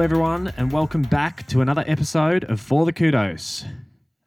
Hello, everyone, and welcome back to another episode of For the Kudos.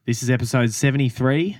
This is episode 73.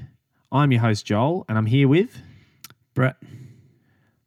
I'm your host, Joel, and I'm here with. Brett.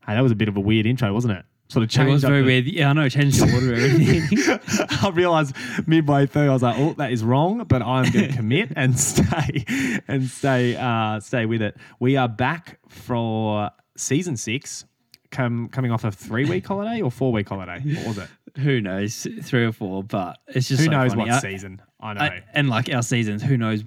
Hey, that was a bit of a weird intro, wasn't it? Sort of changed. It was up very the- weird. Yeah, I know. it Changed the order of everything. I realized midway through, I was like, "Oh, that is wrong," but I'm going to commit and stay and stay uh, stay with it. We are back for season six, come coming off a three week holiday or four week holiday. What was it? Who knows? Three or four, but it's just Who so knows funny. what I- season? I know. I- and like our seasons, who knows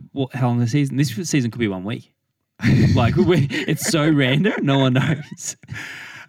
what how long the season? This season could be one week. like we, it's so random. No one knows.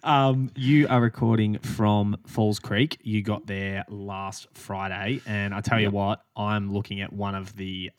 Um, you are recording from Falls Creek. You got there last Friday, and I tell you what, I'm looking at one of the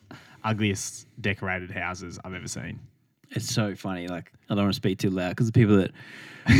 ugliest decorated houses I've ever seen. It's so funny. Like I don't want to speak too loud because the people that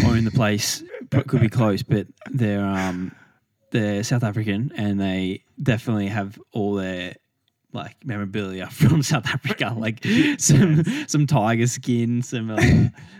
own the place could be close, but they're um they're South African and they definitely have all their like memorabilia from South Africa, like some some tiger skin, some uh,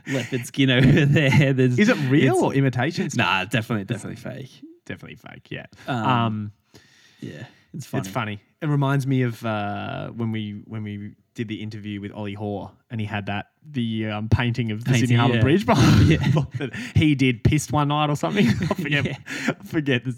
leopard skin over there. There's, Is it real or imitation? Nah, definitely, definitely fake. definitely fake. Yeah. Um, Um, Yeah, it's funny. it's funny. It reminds me of uh, when we when we did the interview with Ollie Hoare, and he had that the um, painting of the Painting, Sydney Harbour yeah. Bridge behind Yeah. he did pissed one night or something. I forget Yeah. I forget the,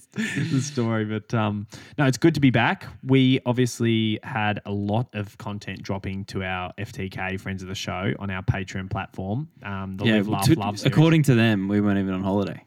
the story, but um, no, it's good to be back. We obviously had a lot of content dropping to our FTK friends of the show on our Patreon platform. Um, the Yeah, Live Laugh to- Love series. according to them, we weren't even on holiday.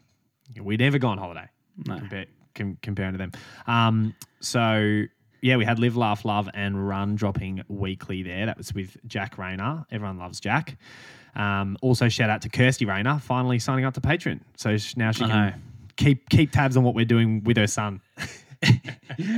we'd never go on holiday No. compare, com- comparing to them. Um, so yeah, we had Live, Laugh, Love, and Run dropping weekly there. That was with Jack Rayner. Everyone loves Jack. Um, also, shout out to Kirsty Rayner finally signing up to Patreon. So now she I can know. keep keep tabs on what we're doing with her son.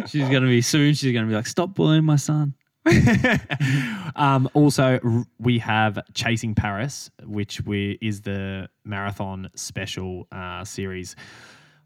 She's gonna be soon. She's gonna be like, "Stop bullying my son." um, also, r- we have Chasing Paris, which we, is the marathon special uh, series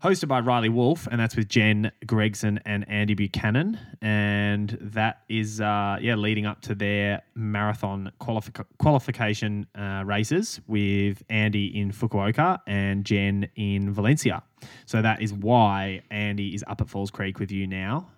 hosted by Riley Wolf, and that's with Jen Gregson and Andy Buchanan. And that is, uh, yeah, leading up to their marathon qualifi- qualification uh, races with Andy in Fukuoka and Jen in Valencia. So that is why Andy is up at Falls Creek with you now.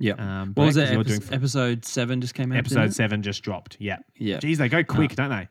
Yeah. Um, what was it? Episode, doing- episode seven just came out. Episode seven just dropped. Yeah. Yeah, Geez, they go quick, don't they?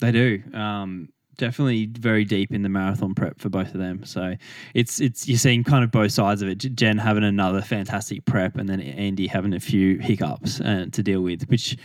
they do. Um, definitely very deep in the marathon prep for both of them. So it's it's you're seeing kind of both sides of it. Jen having another fantastic prep, and then Andy having a few hiccups uh, to deal with, which.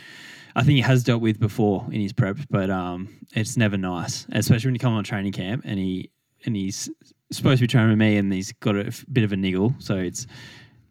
I think he has dealt with before in his prep, but um, it's never nice, especially when you come on training camp and he and he's supposed to be training with me, and he's got a bit of a niggle, so it's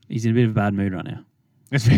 he's in a bit of a bad mood right now. It's,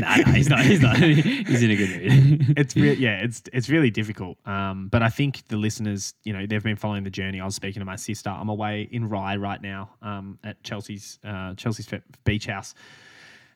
nah, nah, he's not. He's not. he's in a good mood. it's re- yeah, it's it's really difficult. Um, but I think the listeners, you know, they've been following the journey. I was speaking to my sister. I'm away in Rye right now, um, at Chelsea's uh, Chelsea's beach house.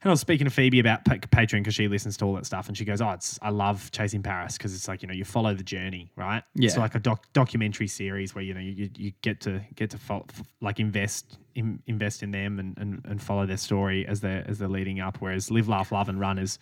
And I was speaking to Phoebe about pa- Patreon because she listens to all that stuff, and she goes, "Oh, it's I love Chasing Paris because it's like you know you follow the journey, right? Yeah. It's like a doc- documentary series where you know you, you get to get to fo- f- like invest in, invest in them and, and, and follow their story as they're as they're leading up. Whereas Live, Laugh, Love, and Run is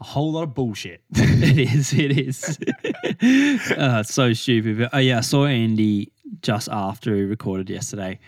a whole lot of bullshit. it is. It is. uh, so stupid. But, oh yeah, I saw Andy just after he recorded yesterday,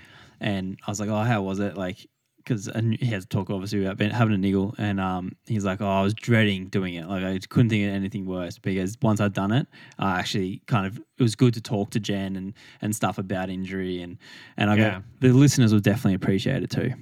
and I was like, "Oh, how was it?" Like, because he has to talk obviously about being, having a niggle, and um, he's like, "Oh, I was dreading doing it. Like, I couldn't think of anything worse because once I'd done it, I actually kind of it was good to talk to Jen and and stuff about injury, and and I Yeah. got the listeners will definitely appreciate it too.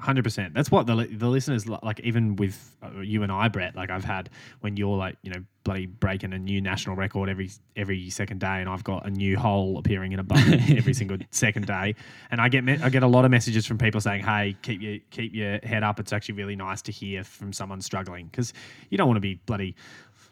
Hundred percent. That's what the the listeners like. Even with uh, you and I, Brett, like I've had when you're like you know bloody breaking a new national record every every second day, and I've got a new hole appearing in a button every single second day, and I get me- I get a lot of messages from people saying, "Hey, keep your keep your head up." It's actually really nice to hear from someone struggling because you don't want to be bloody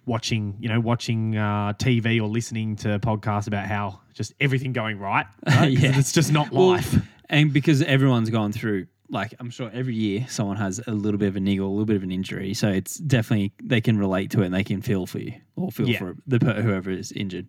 watching you know watching uh, TV or listening to podcasts about how just everything going right. right? Yeah. it's just not Well, life. and because everyone's gone through like I'm sure every year someone has a little bit of a niggle, a little bit of an injury. So it's definitely they can relate to it and they can feel for you or feel Yeah. for the whoever is injured.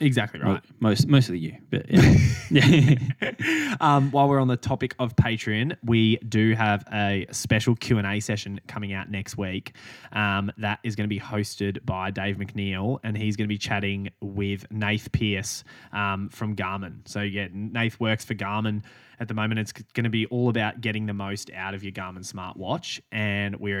Exactly Well, right. most mostly you, but yeah. yeah. um, while we're on the topic of Patreon, we do have a special Q and A session coming out next week. Um, that is going to be hosted by Dave McNeil, and he's going to be chatting with Nath Pierce um, from Garmin. So yeah, Nath works for Garmin at the moment. It's going to be all about getting the most out of your Garmin smartwatch, and we're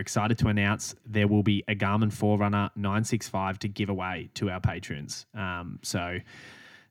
excited to announce there will be a Garmin Forerunner 965 to give away to our patrons. Um, so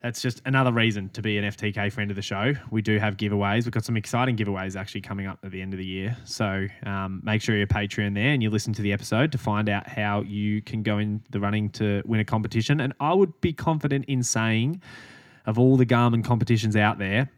that's just another reason to be an FTK friend of the show. We do have giveaways. We've got some exciting giveaways actually coming up at the end of the year. So um, make sure you're a Patreon there and you listen to the episode to find out how you can go in the running to win a competition. And I would be confident in saying, of all the Garmin competitions out there,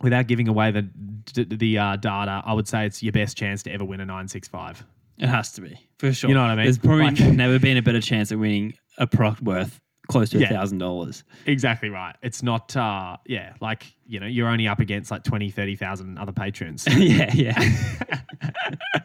without giving away the the uh, data, I would say it's your best chance to ever win a 965. It has to be for sure. You know what I mean? There's probably Like- never been a better chance of winning a product worth close to a thousand dollars. Exactly right. It's not, uh, yeah, like, you know, you're only up against like 20, 30,000 other patrons. yeah, yeah.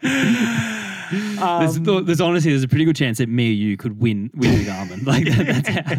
there's, Um, there's honestly there's a pretty good chance that me or you could win win the Garmin. Like that, that's how.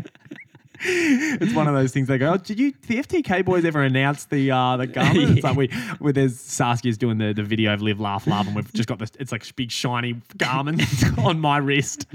It's one of those things they go, oh, did you, the FTK boys ever announce the, uh, the Garmin? It's like we, where there's Saskia's doing the, the video of Live, Laugh, Love, and we've just got this, it's like big shiny Garmin on my wrist.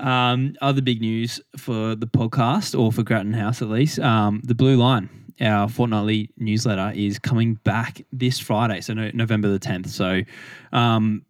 Um, other big news for the podcast, or for Grattan House at least, um, the Blue Line, our fortnightly newsletter, is coming back this Friday, so no, November the 10th. So, um,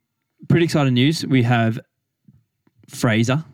pretty exciting news. We have Fraser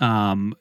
um,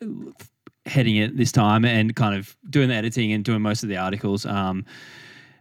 heading it this time and kind of doing the editing and doing most of the articles. Um,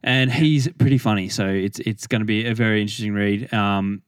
and he's pretty funny, so it's it's going to be a very interesting read. Um,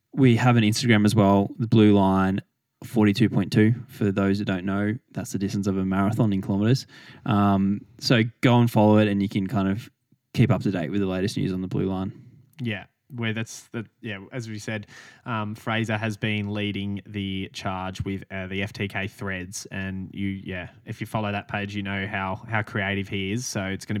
we have an Instagram as well, the Blue Line 42.2 for those that don't know that's the distance of a marathon in kilometers. Um, so go and follow it and you can kind of keep up to date with the latest news on the blue line. Yeah, where that's the yeah. As we said, um, Fraser has been leading the charge with uh, the FTK threads, and you yeah, if you follow that page, you know how how creative he is. So it's going to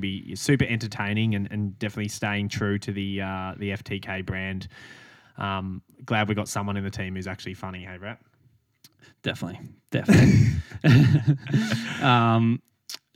be super entertaining and, and definitely staying true to the uh, the FTK brand. Um, glad we got someone in the team who's actually funny. Hey, Brett. definitely definitely um,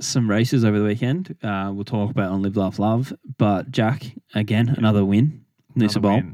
some races over the weekend uh, we'll talk about on live laugh love but jack again another win noosa Bolt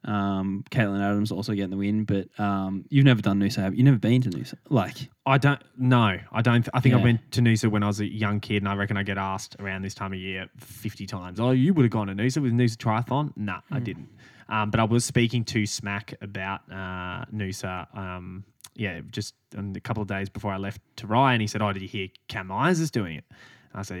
um, Caitlin Adams also getting the win but um, you've never done Noosa have you? you've never been to Noosa like I don't no, I don't. I think I Yeah. went to Noosa when I was a young kid, and I reckon I get asked around this time of year fifty times. Oh, you would have gone to Noosa with Noosa Triathlon? Nah, I didn't. Um, but I was speaking to Smack about uh, Noosa. Um, yeah, just on a couple of days before I left to Rye, and he said, "Oh, did you hear Cam Myers is doing it?" And I said,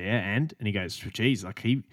"Yeah," and and he goes, "Geez, like he, you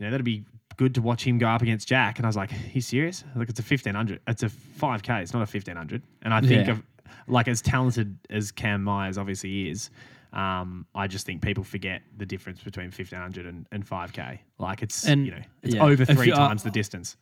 know, that'd be." Good to watch him go up against Jack, and I was like, "He's serious? Like it's a fifteen hundred. It's a five k. It's not a fifteen hundred. And I think Yeah. of like as talented as Cam Myers obviously is, um, I just think people forget the difference between 1500 and, and 5k. Like it's, And- you know, it's yeah. over three you times the distance.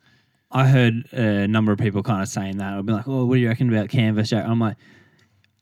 I heard a number of people kind of saying that. I'll be like, "Oh, what do you reckon about Canvas Jack?" I'm like,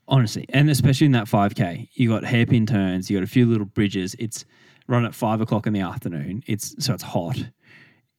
honestly, and especially in that 5K, you got hairpin turns, you got a few little bridges. It's run at five o'clock in the afternoon. It's so it's hot.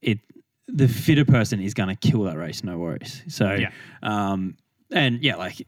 It the fitter person is going to kill that race, no worries. So, Yeah. um, and yeah, like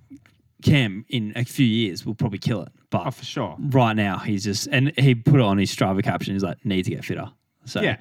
Cam in a few years will probably kill it, but Oh, for sure. right now he's just and he put it on his Strava caption. He's like, need to get fitter. So Yeah.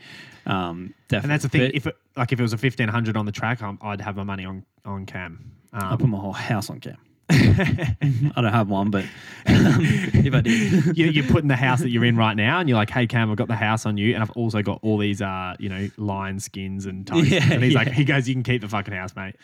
um, definitely. And that's the thing. But if it, like if it was a 1500 on the track, i I'd have my money on, on Cam. I Um, put my whole house on Cam. I don't have one, but um, if I did, you, you're putting the house that you're in right now, and you're like, "Hey Cam, I've got the house on you, and I've also got all these, uh, you know, lion skins and toasts." Yeah, and he's like, "He goes, you can keep the fucking house, mate."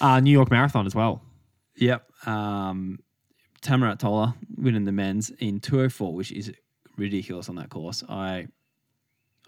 uh, New York Marathon as well. yep. Um, Tamirat Tola winning the men's in 204, which is ridiculous on that course. I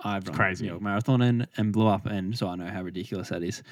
I've run crazy. New York Marathon and, and blew up, and so I know how ridiculous that is.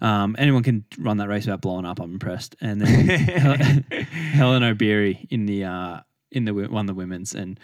Um, anyone can run that race without blowing up. I'm impressed. And then Hellen Obiri in the uh, in the won the women's, and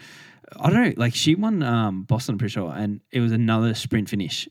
I don't know, like she won um, Boston, I'm pretty sure, and it was another sprint finish.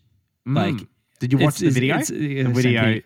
Like, Mm. did you watch the video? it's- the it's same video,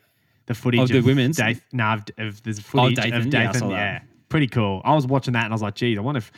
the footage Of the women's? Dath- no, of, of there's footage Dathan? of Yeah, I Dathan. saw Yeah, pretty cool. I was watching that and I was like, geez, I wonder if.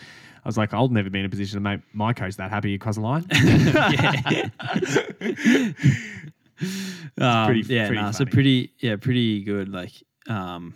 I was like, I'll never be in a position to make my coach that happy across the line. Um, pretty- yeah, pretty nah, so pretty, yeah, pretty good. Like um,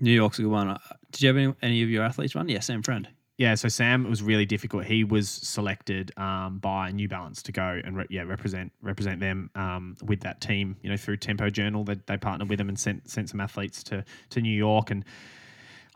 New York's a good one. Did you have any, any of your athletes run? Yeah, Sam Friend. Yeah, so Sam it was really difficult. He was selected um, by New Balance to go and re- yeah represent represent them um, with that team. You know, through Tempo Journal, they, they partnered with them and sent sent some athletes to to New York. And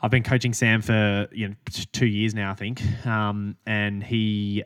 I've been coaching Sam for you know t- two years now, I think. Um, and he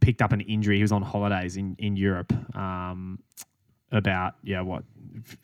picked up an injury. He was on holidays in in Europe um, about yeah what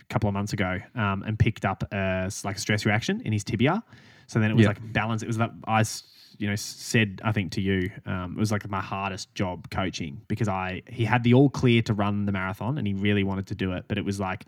a couple of months ago, um, and picked up a, like a stress reaction in his tibia. So then it was Yep. like balance. It was that I, you know, said I think to you, um, it was like my hardest job coaching because I he had the all clear to run the marathon and he really wanted to do it, but it was like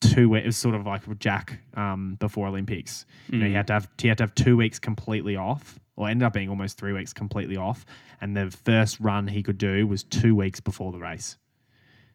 two. It was sort of like Jack um, before Olympics. You know, he had to have he had to have two weeks completely off, or ended up being almost three weeks completely off. And the first run he could do was two weeks before the race.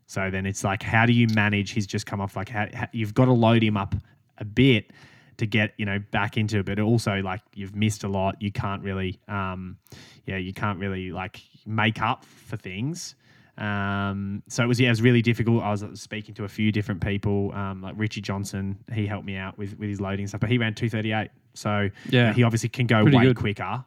So then it's like, how do you manage? He's just come off like, how, how, you've got to load him up a bit to get you know back into it, but also like you've missed a lot. You can't really, um, yeah, you can't really like make up for things. Um, so it was yeah, it was really difficult. I was uh, speaking to a few different people, um, like Richie Johnson. He helped me out with with his loading stuff, but he ran two thirty eight. So Yeah. he obviously can go Pretty way good. quicker.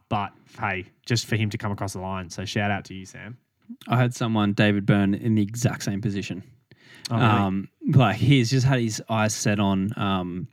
But hey, just for him to come across the line. So shout out to you, Sam. I had someone, David Byrne, in the exact same position. Oh, really? Um, like he's just had his eyes set on um,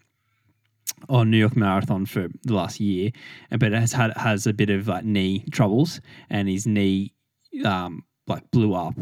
on New York Marathon for the last year, but has had has a bit of like knee troubles, and his knee um, like blew up.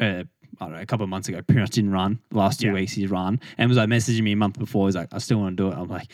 Uh, I don't know, a couple of months ago, pretty much didn't run. The last two Yeah. weeks he's run, and was like messaging me a month before. He's like, "I still want to do it." I'm like,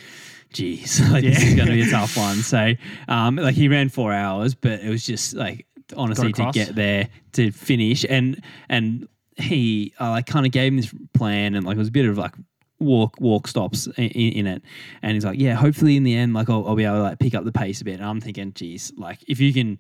"Geez, like this is going to be a tough one." So, um, like he ran four hours, but it was just like honestly to get there to finish, and and he uh, like kind of gave him this plan, and like it was a bit of like walk walk stops in, in it, and he's like, "Yeah, hopefully in the end, like I'll, I'll be able to like pick up the pace a bit." And I'm thinking, "Geez, like if you can."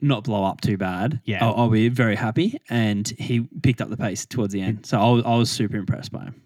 Not blow up too bad. Yeah. I'll, I'll be very happy. And he picked up the pace towards the end, so I was, I was super impressed by him.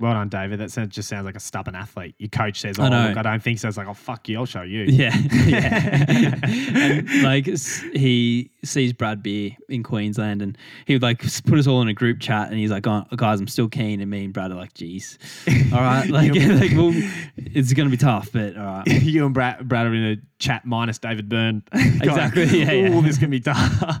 Well done, David. That sounds, just sounds like a stubborn athlete. Your coach says, "Oh, I know. look, I don't think so." It's like, "Oh, fuck you. I'll show you." Yeah, yeah. and like he sees Brad Beer in Queensland, and he would like put us all in a group chat, and he's like, oh, "Guys, I'm still keen." And me and Brad are like, "Geez, all right, like, like well, it's gonna be tough, but all right." you and Brad, Brad are in a chat minus David Byrne. Exactly, yeah, yeah. Oh, this can be tough.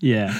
Yeah,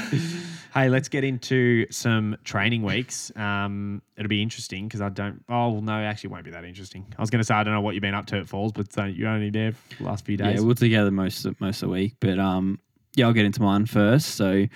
hey, let's get into some training weeks. Um, it'll be interesting because I don't. Oh well, no, actually, it won't be that interesting. I was going to say I don't know what you've been up to at Falls, but uh, you're only there for the last few days. yeah, we're together most of, most of the week, but um, yeah, I'll get into mine first. So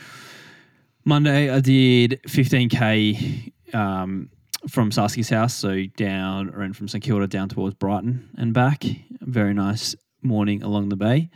Monday, I did 15k um, from Saski's house, so down, ran from St Kilda down towards Brighton and back. Very nice morning along the bay.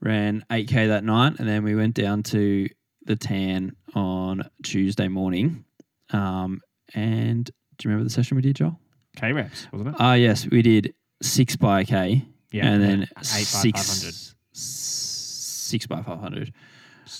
Ran 8k that night, and then we went down to the tan on Tuesday morning. Um, and do you remember the session we did, Joel? K reps, wasn't it? Ah, yes, we did six by a k, Yeah, and then eight by six, 500. six by five hundred.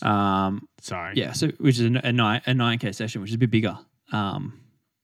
Um, Sorry. yeah, so which is a, a nine a nine k session, which is a bit bigger um,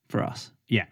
for us. Yeah.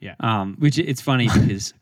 Yeah. Um, which it's funny because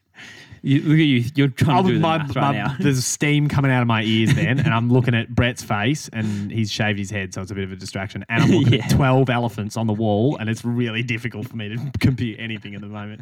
you, look at you, you're trying Oh, to do the my, math my- right now. there's steam coming out of my ears then, and I'm looking at Brett's face, and he's shaved his head, so it's a bit of a distraction. And I'm looking Yeah. at 12 elephants on the wall, and it's really difficult for me to compute anything at the moment.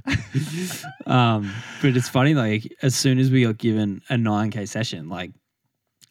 Um, but it's funny, like as soon as we got given a nine k session, like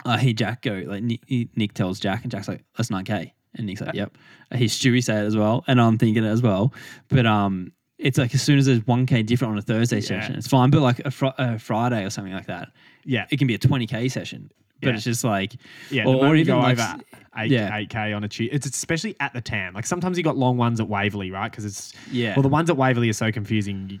I hear Jack go, like Nick, Nick tells Jack, and Jack's like, "That's nine k," and Nick's like, "Yep." I hear Stewie say it as well, and I'm thinking it as well. But um, it's like as soon as there's one k different on a Thursday session, it's fine. But like a, fr- a Friday or something like that, yeah. it can be a twenty k session. But Yeah. it's just like, Yeah, or, or even go like, over eight, yeah. 8K on a Tuesday, it's especially at the tan. Like sometimes you got long ones at Waverley, right? Because it's, yeah, well, the ones at Waverley are so confusing,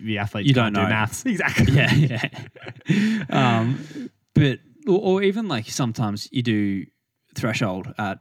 the athletes You can't don't do know. maths. Exactly. yeah, yeah. um, but or, or even like sometimes you do threshold at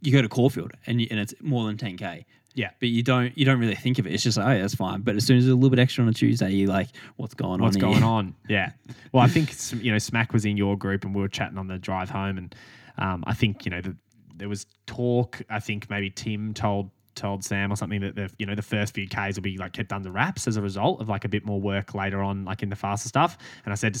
you go to Caulfield and you, and it's more than ten k. Yeah. but you don't you don't really think of it. It's just like, oh, yeah, that's fine. But as soon as there's a little bit extra on a Tuesday, you're like, what's going on? What's on? going here? on? Yeah. Well, I think, you know, Smack was in your group and we were chatting on the drive home. And um, I think, you know, the, there was talk. I think maybe Tim told told Sam or something that the you know the first few Ks will be like kept under wraps as a result of like a bit more work later on, like in the faster stuff. And I said to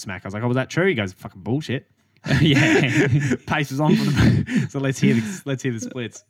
Smack, I was like, "Oh, was that true?" He goes, "Fucking bullshit." yeah. Pace was on for the so let's hear the, let's hear the splits.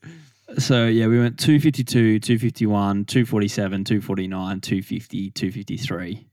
So yeah, we went 252, 251, 247, 249, 250, 253.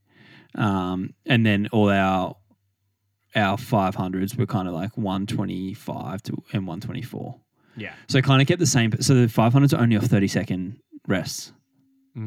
Um, and then all our our 500s were kind of like 125 to and 124. Yeah. So kind of kept the same. So the 500s are only off 30 second rests.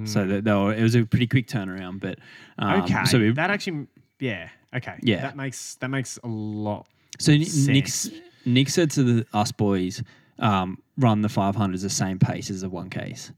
So that they were, it was a pretty quick turnaround. But um, okay. so we, that actually, yeah. Okay. Yeah. That makes that makes a lot. So Nick, sense. Nick said to the, us boys, um, run the 500s the same pace as the 1Ks.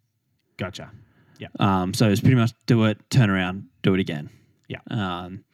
Gotcha. Yeah. Um, so it's pretty much do it, turn around, do it again. Yeah. Um,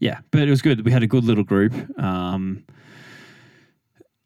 yeah, but it was good. We had a good little group. Um,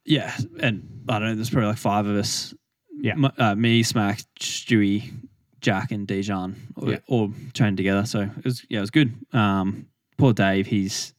yeah, and I don't know, there's probably like five of us. Yeah. M- uh, me, Smack, Stewie, Jack, and Dijon all, Yeah. all trained together. So it was yeah, it was good. Um, poor Dave, he's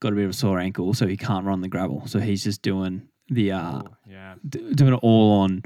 got a bit of a sore ankle, so he can't run the gravel. So he's just doing the uh, Yeah. d- doing it all on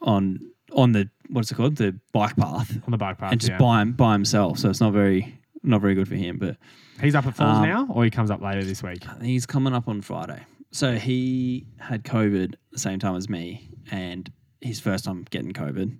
on on the what's it called the bike path On the bike path. and just yeah. by him, by himself. So it's not very not very good for him. But He's up at Falls Um, now, or he comes up later this week. he's coming up on Friday. So he had COVID the same time as me, and his first time getting COVID,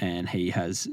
and he has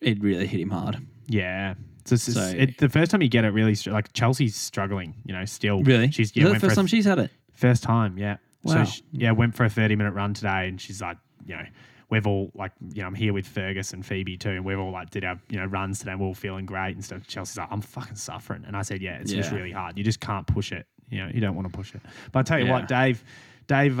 it really hit him hard. Yeah. So, it's- So- it, the first time you get it, really, like Chelsea's struggling. You know, still. Really, She's yeah the first a time she's had it. First time, yeah. Wow. So she, yeah, went for a thirty minute run today, and she's like, you know, we've all like, you know, I'm here with Fergus and Phoebe too, and we've all like did our you know runs today. and We're all feeling great and stuff. Chelsea's like, I'm fucking suffering, and I said, yeah, it's just really hard. You just can't push it. You know, you don't want to push it. But I tell you Yeah. what, Dave. Dave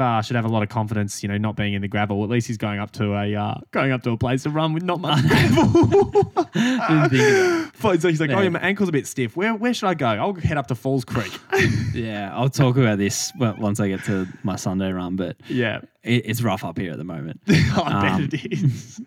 uh, should have a lot of confidence, you know, not being in the gravel. At least he's going up to a uh, going up to a place to run with not much gravel. Didn't think of so he's like, oh, Yeah. yeah, my ankle's a bit stiff. Where where should I go? I'll head up to Falls Creek. Yeah, I'll talk about this once I get to my Sunday run, but yeah, it, it's rough up here at the moment. I Um, bet it is.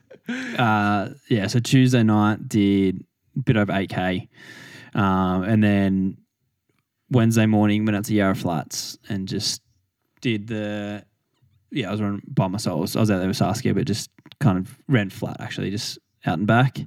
uh, yeah, so Tuesday night did a bit over 8K. Um, and then Wednesday morning went out to Yarra Flats and just did the. Yeah, I was running by myself. I was, I was out there with Saskia, but just kind of ran flat actually, just out and back.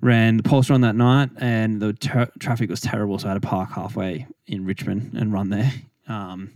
Ran the pulse run that night, and the ter- traffic was terrible, so I had to park halfway in Richmond and run there. Um,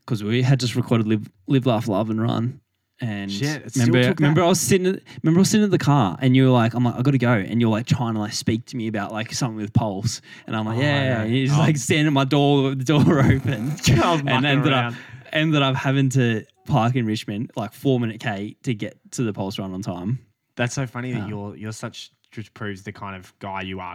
because we had just recorded live, live, laugh, love, and run. And Shit, it remember, that- remember, I was sitting. Remember, I was sitting in the car, and you were like, "I'm like, I got to go," and you're like trying to like speak to me about like something with pulse, and I'm like, Oh, "Yeah," yeah. and you're just Oh. like standing at my door with the door open, I was mucking and ended around. up ended up having to park in Richmond like four minute k to get to the pulse run on time. That's so funny that Uh, you're you're such just proves the kind of guy you are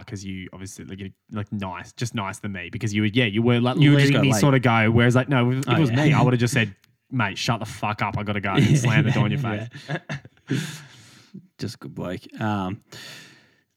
because you obviously like, like nice, just nice than me because you were yeah you were like You would just letting go me late. sort of go. Whereas like no, if it Oh, was yeah. me, I would have just said, mate, shut the fuck up. I got to go and slam the door in your face. just good bloke. Um,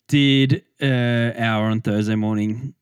did uh, hour on Thursday morning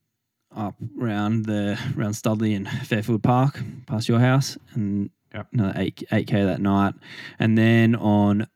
up around the around Studley and Fairfield Park, past your house, and Yep. another eight eight k that night, and then on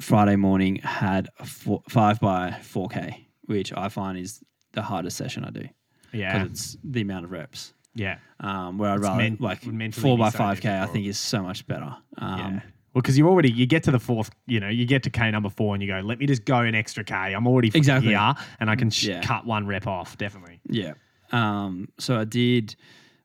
Friday morning had a four, five by four k, which I find is the hardest session I do Yeah, because it's the amount of reps. yeah, Um, where I'd It's rather men- like four by five k, I think is so much better. Um, yeah. Well, because you already you get to the fourth, you know, you get to K number four, and you go, let me just go an extra K. I'm already Exactly. here, and I can sh- Yeah. cut one rep off. Definitely. Yeah. Um, so I did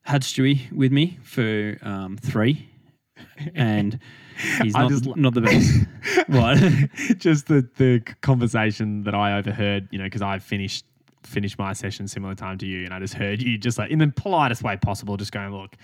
had Stewie with me for um, three, and he's not, just not the best. what? just the the conversation that I overheard, you know, because I finished finished my session similar time to you, and I just heard you just like in the politest way possible, just going, "Look,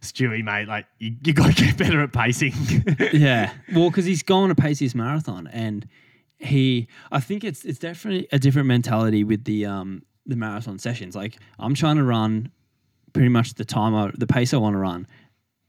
Stewie, mate, like you, you got to get better at pacing." yeah. Well, because he's going to pace his marathon, and he, I think it's it's definitely a different mentality with the um the marathon sessions. Like I'm trying to run pretty much the time I, the pace I want to run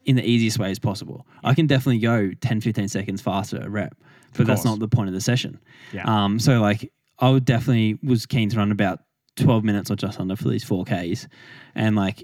in the easiest way as possible. I can definitely go 10, 15 seconds faster a rep, but that's not the point of the session. yeah, Um, so like I would definitely was keen to run about twelve minutes or just under for these four Ks, and like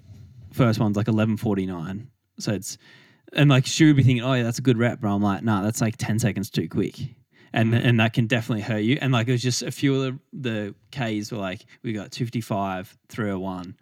first one's like eleven forty nine. So it's and like she would be thinking, oh yeah, that's a good rep, but I'm like, nah, that's like ten seconds too quick. And, Mm. and that can definitely hurt you. And like it was just a few of the, the Ks were like we got 255, 301.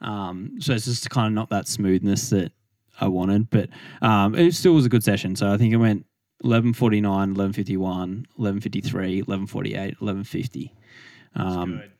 Um, so it's just kind of not that smoothness that I wanted, but um, it still was a good session. So I think it went 1149, 1151, 1153, 1148, 1150. Um, good,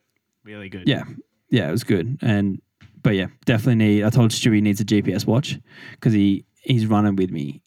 really good. yeah, yeah, it was good. And but yeah, definitely need. I told Stewie he needs a GPS watch because he he's running with me,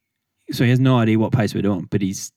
so he has no idea what pace we're doing, but he's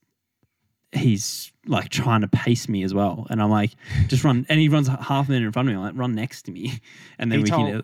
he's like trying to pace me as well. And I'm like, just run, and he runs half a minute in front of me. I'm like, run next to me, and then He we told- can.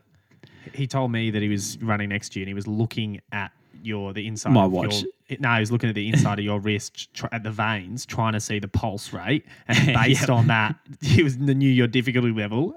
he told me that he was running next to you and he was looking at your the inside My of watch. Your, no, he was looking at the inside of your wrist tr- at the veins, trying to see the pulse rate, and based Yep. on that, he was the knew your difficulty level.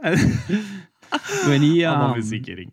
when he I'm um, obviously kidding.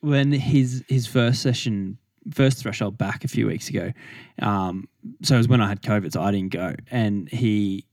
when his his first session first threshold back a few weeks ago. Um so it was when i had covid so i didn't go. And he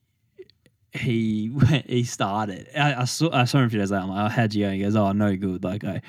he he started. I, I saw i saw him a few days later. I'm like oh, how'd you go? He goes oh no good. Like i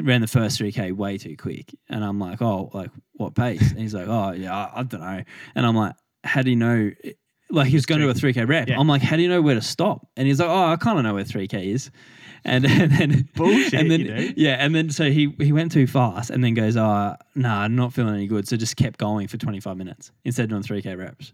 ran the first 3k way too quick. And i'm like oh like what pace? And he's like oh yeah i, I don't know. And i'm like how do you know? Like he was going to do a 3k rep. Yeah. i'm like how do you know where to stop? And he's like oh i kind of know where 3k is and, and then Bullshit, and then you know? yeah, and then so he he went too fast, and then goes, "Oh, no, I'm not feeling any good." So just kept going for 25 minutes instead of doing 3k reps.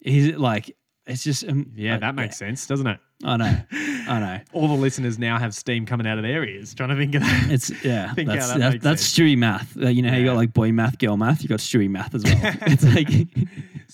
He's like, it's just um, Yeah, like, that makes sense, doesn't it? I know, I know. All the listeners now have steam coming out of their ears trying to think of that. It's yeah, Think that's that that that's sense. Stewie math. Uh, you know how you got like boy math, girl math. You got Stewie math as well. it's like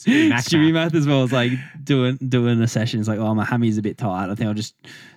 Stewie Mac Stewie math. as well. It's like doing doing a session. It's like, oh, my hammy's a bit tight. I think I'll just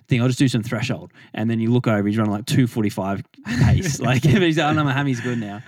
think I'll just do some threshold, and then you look over, he's running like two forty five pace. like he's like, oh no, my hammy's good now.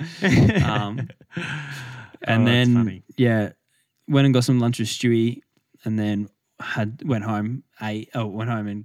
Um, and Oh, then yeah, went and got some lunch with Stewie, and then had went home, ate, oh, went home and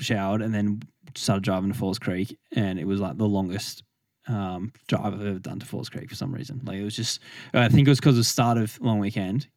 showered, and then started driving to Falls Creek, and it was like the longest um, drive I've ever done to Falls Creek for some reason. Like it was just, I think it was because of the start of long weekend.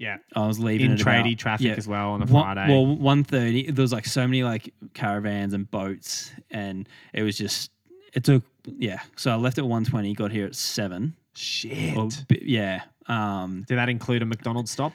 Yeah. I was leaving In at about- tradie traffic yeah, as well on a one- Friday. Well, one thirty. There was like so many like caravans and boats, and it was just it took yeah. So I left at one twenty, got here at seven. Shit. Or, bi- yeah. Um, Did that include a McDonald's stop?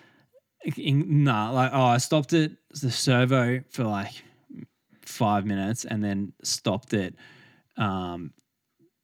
in, nah, like oh, I stopped at the servo for like five minutes, and then stopped at um,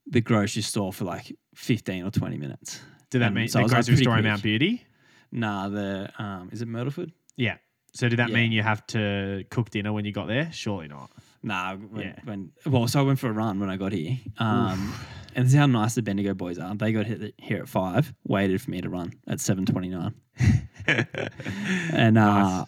the grocery store for like fifteen or twenty minutes. Did that Um, mean so I the was, like, grocery pretty store in quick. Mount Beauty? Nah, the um, is it Myrtleford? Yeah. So did that Yeah. mean you have to cook dinner when you got there? Surely not. Nah, when, Yeah. when well, so I went for a run when I got here. Um, and this is how nice the Bendigo boys are. They got hit here at five, waited for me to run at seven twenty nine, and uh, Nice.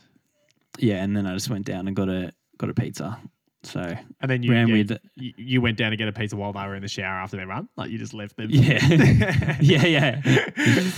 yeah, and then I just went down and got a got a pizza. So And then you, Ran yeah, with- you you went down to get a pizza while they were in the shower after their run. Like you just left them. yeah, yeah, yeah,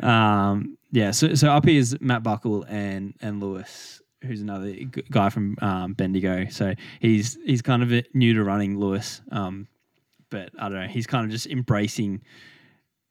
um, yeah. So so up here is Matt Buckle and and Lewis. Who's another guy from um, Bendigo? So he's he's kind of new to running, Lewis. Um, but I don't know. He's kind of just embracing.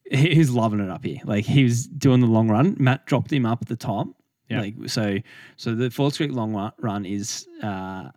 he- He's loving it up here. Like he was doing the long run. Matt dropped him up at the top. Yeah. Like so. So the Falls Creek long run- run is uh,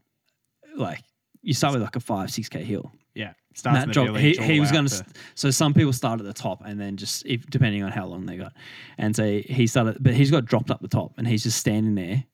like you start with like a five six k hill. Yeah. Starts in Matt the dropped. He, he was going to. So some people start at the top and then just if, depending on how long they got, and so he started, but he's got dropped up the top and he's just standing there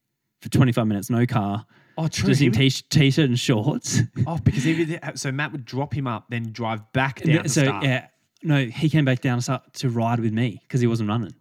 for 25 minutes, no car, Oh, true. just in t- t-shirt and shorts. oh, because he so Matt would drop him up, then drive back down so start. yeah, no, he came back down to, to ride with me because he wasn't running.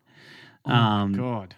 Oh, um, God.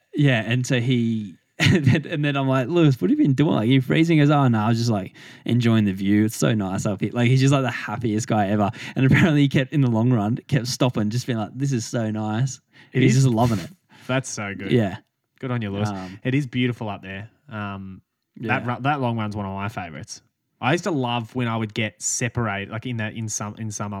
Yeah, and so he. And then, and then I'm like, Lewis, what have you been doing? Like, you're freezing? Goes, oh, no, I was just like enjoying the view. It's so nice up here. Like, he's just like the happiest guy ever. And apparently, he kept in the long run, kept stopping, just being like, this is so nice. It he's is. just loving it. That's so good. Yeah. Good on you, Lewis. Um, it is beautiful up there. Um, yeah. That that long run's one of my favorites. I used to love when I would get separated, like in that in some in summer,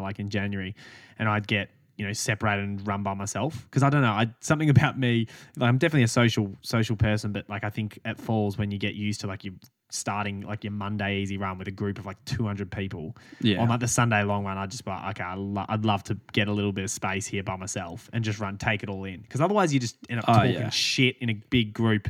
like in January, and I'd get you know separated and run by myself because I don't know, I something about me. Like I'm definitely a social social person, but like I think at falls when you get used to like you starting like your Monday easy run with a group of like 200 people Yeah. on like the Sunday long run, I'd just like, okay, I lo- I'd love to get a little bit of space here by myself and just run, take it all in. Because otherwise, you just end up Oh, talking yeah. shit in a big group,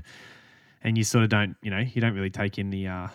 and you sort of don't, you know, you don't really take in the uh,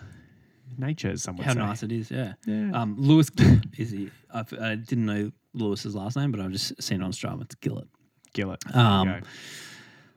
nature, as some How say. nice it is, yeah. Yeah. Um, Lewis is he? I've, I didn't know Lewis's last name, but I've just seen it on Strava. It's Gillett. Gillett. Um, go.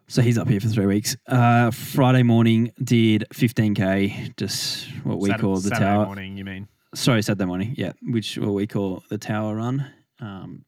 So he's up here for three weeks. Uh, Friday morning did 15k, just what we Saturday, call the Saturday tower. morning. You mean? Sorry, Saturday morning. Yeah, which what we call the tower run. Um,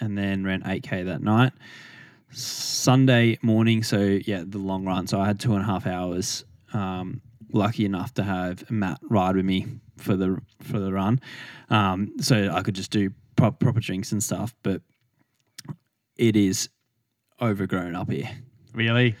and then ran 8k that night. Sunday morning, so yeah, the long run. So I had two and a half hours. Um, lucky enough to have Matt ride with me for the for the run, um, so I could just do pro- proper drinks and stuff. But it is overgrown up here, Really?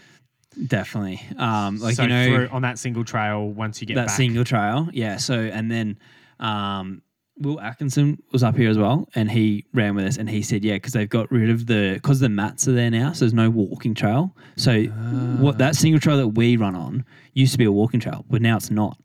definitely. Um, like so you know, through, on that single trail, once you get that back, single trail. Yeah. So and then um, Will Atkinson was up here as well, and he ran with us, and he said, yeah, because they've got rid of the because the mats are there now, so there's no walking trail. So what that single trail that we run on used to be a walking trail, but now it's not,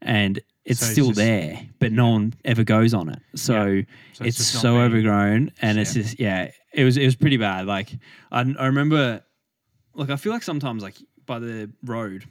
and it's So it's still just- there, but no one ever goes on it. So, So it's it's, so overgrown, and it's just yeah, it was it was pretty bad. Like I, I remember, like I feel like sometimes like by the road,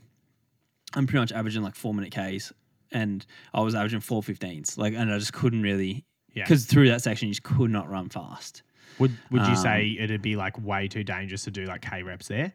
I'm pretty much averaging like four minute Ks, and I was averaging four 15s. Like, and I just couldn't really Yeah. because through that section you just could not run fast. Would Would you Um, say it'd be like way too dangerous to do like K reps there?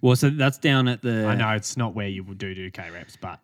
Well, so that's down at the I know it's not where you would do do K reps, but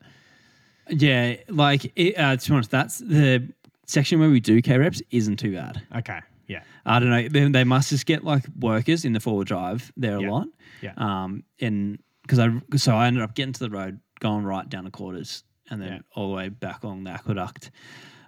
yeah, like it, uh, to be honest, that's the section where we do K reps isn't too bad. okay, yeah, I don't know. They, they must just get like workers in the forward drive there a lot. Yeah. Um, and because I so I ended up getting to the road, going right down the quarters, and then Yeah. all the way back along the aqueduct.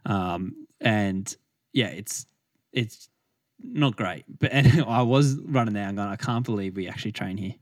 Um, and yeah, it's it's not great. But I was running there and going, I can't believe we actually train here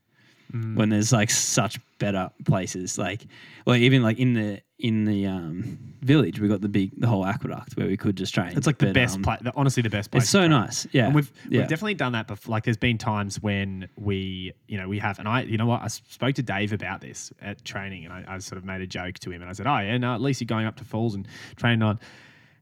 Mm. when there's like such better places. Like, well, even like in the in the um, village, we got the big the whole aqueduct where we could just train. it's like the But, best um, place. Honestly, the best place. It's so nice. Yeah, And we've yeah. we've definitely done that before. Like, there's been times when we, you know, we have, and I, you know what, I spoke to Dave about this at training, and I, I sort of made a joke to him, and I said, "Oh yeah, no, at least you're going up to falls and training on."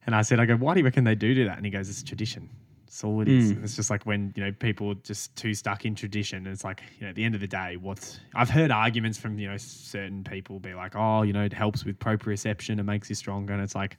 And I said, "I go, why do you reckon they do do that?" And he goes, "It's tradition. That's all it is. Mm. It's just like when you know people are just too stuck in tradition. And it's like you know, at the end of the day, what's I've heard arguments from you know certain people be like, "Oh, you know, it helps with proprioception, it makes you stronger," and it's like,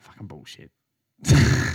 fucking bullshit.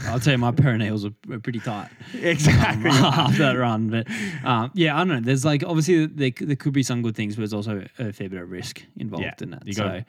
I'll tell you, my peroneals are, are pretty tight exactly. um, after that run. But um, yeah, I don't know. There's like obviously there, there could be some good things, but there's also a fair bit of risk involved Yeah, in that. you so gotta-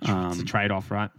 it's a um, trade off, right?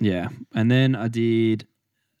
yeah, and then I did.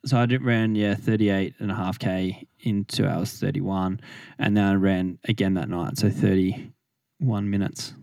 So I did ran yeah 38 and a half k in two hours 31, and then I ran again that night, so 31 minutes.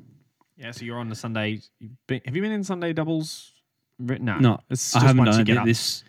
Yeah, so you're on the Sunday. been- have you been in Sunday doubles? No, No, It's I haven't done it this.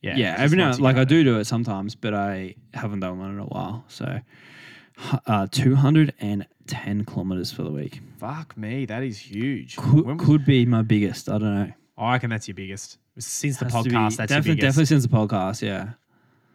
Yeah, Yeah, every now like I do do it sometimes, but I haven't done one in a while. So, uh, two hundred and ten kilometers for the week Fuck me, that is huge. could, could be my biggest. I don't know. I reckon that's your biggest since the Has to be- podcast. That's definitely, definitely since the podcast. Yeah,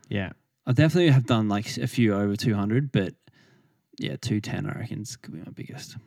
Yeah, I definitely have done like a few over two hundred, but yeah, two ten I reckon is- could be my biggest.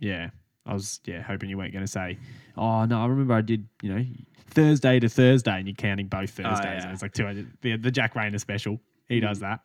yeah. I was yeah hoping you weren't going to say, oh no, I remember I did you know Thursday to Thursday, and you're counting both Thursdays, yeah. and it's like 200. The, the Jack Rayner special, he does that.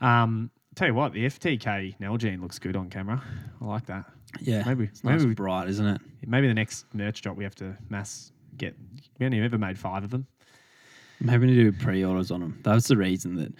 Um, tell you what, the FTK Nalgene looks good on camera. I like that. Yeah, Maybe it's maybe nice we bright, isn't it? Maybe the next merch drop we have to mass get. We only ever made five of them. I'm hoping to do pre-orders on them. That's the reason that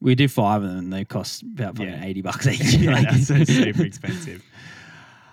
we did five of them. and They cost about fucking Yeah. eighty bucks each. yeah, Like- that's so super expensive.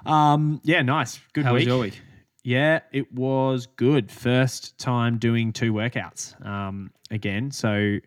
Um, yeah, nice. Good How week. was your week? Yeah, it was good. First time doing two workouts um, again. So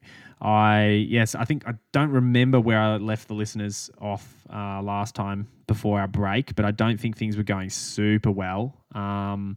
I yes, I think I don't remember where I left the listeners off uh, last time before our break, but I don't think things were going super well. Um,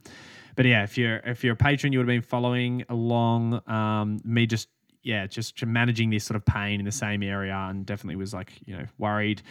but yeah, if you're if you're a patron, you would have been following along. Um, me just yeah, just managing this sort of pain in the same area, and definitely was like you know worried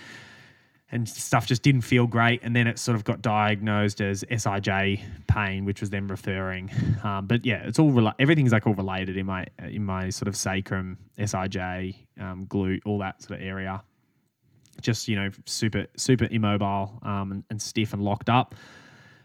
and stuff just didn't feel great. And then it sort of got diagnosed as SIJ pain, which was then referring. Um, but yeah, it's all rela- everything's like all related in my in my sort of sacrum, SIJ, um, glute, all that sort of area. Just you know, super super immobile um, and, and stiff and locked up.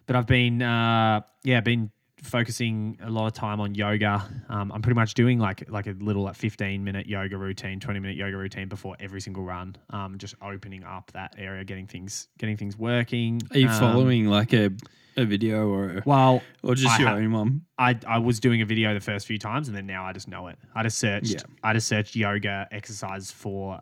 But I've been uh, yeah, been focusing a lot of time on yoga. Um, I'm pretty much doing like like a little like 15 minute yoga routine, 20 minute yoga routine before every single run. Um, just opening up that area, getting things getting things working. Are you Um, following like a, a video or Well, or just I your ha- own one? I, I was doing a video the first few times and then now I just know it. I just searched Yeah. I just searched yoga exercise for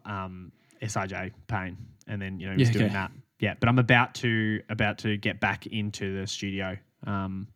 um, SIJ pain and then you know Yeah, was doing okay. that. Yeah, but I'm about to about to get back into the studio. Um,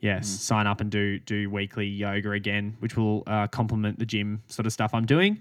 yes, Mm. sign up and do do weekly yoga again, which will uh, complement the gym sort of stuff I'm doing.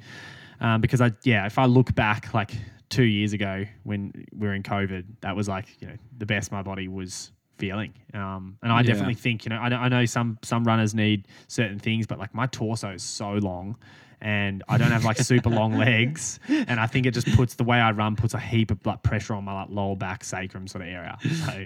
Um, because I yeah, if I look back like two years ago when we were in COVID, that was like you know the best my body was feeling. Um, and I Yeah. definitely think you know I, know- I know some some runners need certain things, but like my torso is so long. And I don't have like super long legs, and I think it just puts the way I run puts a heap of like pressure on my like lower back sacrum sort of area. So,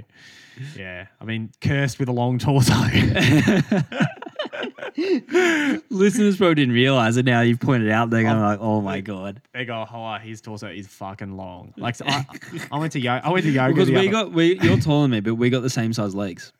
yeah, I mean, cursed with a long torso. Listeners probably didn't realize it. Now you've pointed out. They're going like, "Oh my god!" They go, oh, his torso is fucking long. Like so I, I went to yoga. I went to yoga Because we other- got we you're taller than me, but we got the same size legs.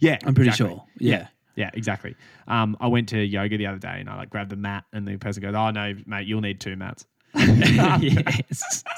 yeah, I'm pretty exactly. sure. Yeah. Yeah, exactly. Um, I went to yoga the other day and I like grabbed the mat and the person goes, "Oh no, mate, you'll need two mats." yes.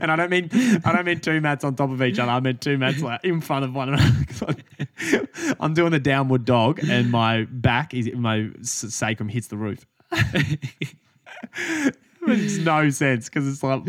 And I don't mean I don't mean two mats on top of each other. I meant two mats like in front of one another. I'm doing the downward dog and my back is my sacrum hits the roof. it Makes no sense because it's like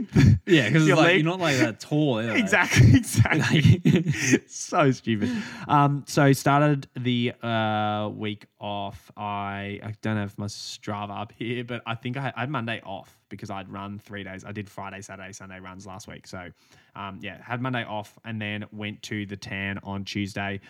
Yeah, because like, leg- you're not like that tall. either. exactly, exactly. so stupid. Um, so started the uh, week off. I I don't have my Strava up here, but I think I had, I had Monday off because I'd run three days. I did Friday, Saturday, Sunday runs last week. So um, yeah, had Monday off and then went to the tan on Tuesday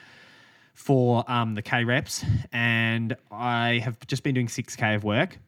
for um, the K reps, and I have just been doing six K of work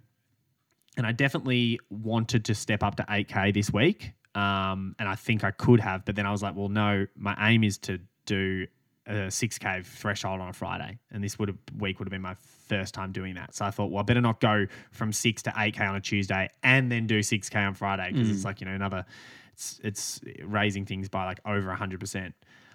and I definitely wanted to step up to 8K this week. Um, and I think I could have, but then I was like, well, no, my aim is to do a 6K threshold on a Friday. And this would have, week would have been my first time doing that. So I thought, well, I better not go from 6 to 8K on a Tuesday and then do 6K on Friday because it's like, you know, another, it's, it's raising things by like over 100%.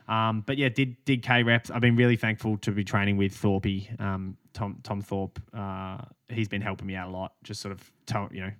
Um, but yeah, did did K reps. I've been really thankful to be training with Thorpe, um, Tom Tom Thorpe. Uh, he's been helping me out a lot. Just sort of tell you know,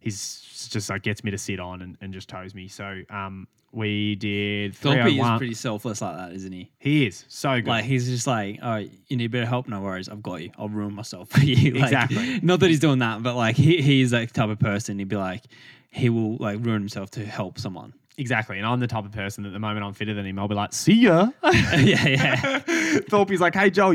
he's just like gets me to sit on and, and just toes me. So um, we did Thorpe is pretty selfless like that, isn't he? He is so good. Like he's just like, oh, you need a bit of help? No worries, I've got you. I'll ruin myself for you. Like, Exactly. Not that he's doing that, but like he he's that type of person. He'd be like, he will like ruin himself to help someone. Exactly. And I'm the type of person that the moment I'm fitter than him, I'll be like, see ya. yeah, yeah, Thorpe's like, hey Joel,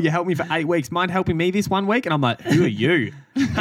you helped me for eight weeks. Mind helping me this one week? And I'm like, who are you?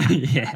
yeah.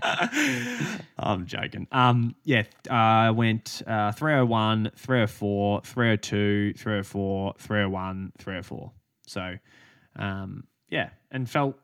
I'm joking. Um, yeah, I went uh, 301, 304, 302, 304, 301, 304. So, um, yeah, and felt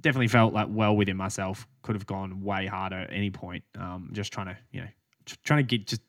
definitely felt like well within myself. Could have gone way harder at any point. Um, just trying to, you know, tr- trying to get just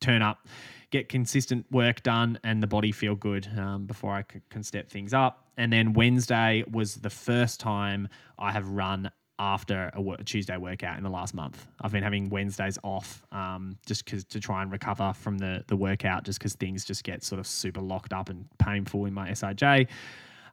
turn up, get consistent work done, and the body feel good um, before I c- can step things up. And then Wednesday was the first time I have run after a Tuesday workout in the last month. I've been having Wednesdays off um, just because to try and recover from the the workout, just because things just get sort of super locked up and painful in my SIJ.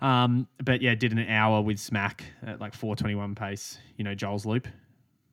Um, but yeah, did an hour with Smack at like 421 pace. You know, Joel's Loop,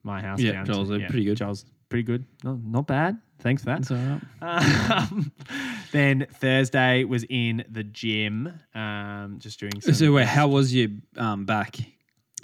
my house. Yeah, down Joel's to- Loop, pretty good. Joel's pretty good. No, not bad. Thanks for that. That's all right. Um, then Thursday was in the gym, um, just doing some. So wait, how was your um back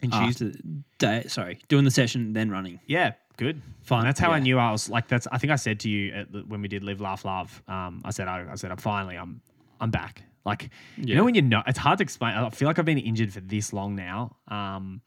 in Tuesday? day? Sorry, doing the session then running. Yeah, good. Fine. And that's how I knew I was like. That's. I think I said to you at the, when we did Live, Laugh, Love. Um, I said, I, I said, I'm finally, I'm, I'm back. Like, you know, when you know, it's hard to explain. I feel like I've been injured for this long now. Um,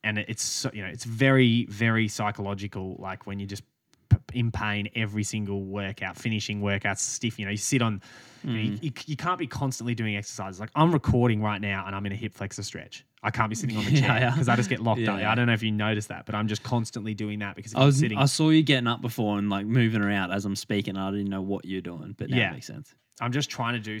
and it's so, you know, it's very, very psychological. Like when you're just p- in pain every single workout, finishing workouts stiff. You know, you sit on. You, know, you, you, you can't be constantly doing exercises. Like I'm recording right now, and I'm in a hip flexor stretch. I can't be sitting on the Yeah, chair yeah. because I just get locked Yeah, up. yeah. I don't know if you noticed that, but I'm just constantly doing that because I was sitting. I saw you getting up before and like moving around as I'm speaking. I didn't know what you're doing, but Yeah. makes sense. I'm just trying to do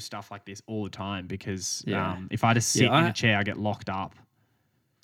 stuff like this all the time because Yeah. um, if I just sit Yeah, in a chair, I get locked up.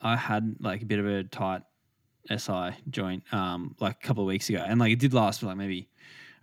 I had like a bit of a tight SI joint um like a couple of weeks ago, and like it did last for like maybe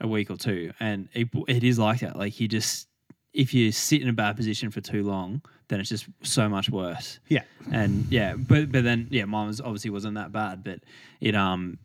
a week or two, and it it is like that. Like you just if you sit in a bad position for too long, then it's just so much worse. Yeah. And yeah, but but then yeah, mine was obviously wasn't that bad, but it um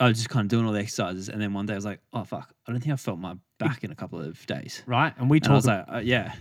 I was just kind of doing all the exercises, and then one day I was like, oh fuck, I don't think I felt my back in a couple of days. Right. And we talked. Like, uh, yeah,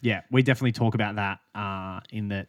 Yeah, we definitely talk about that uh, in that.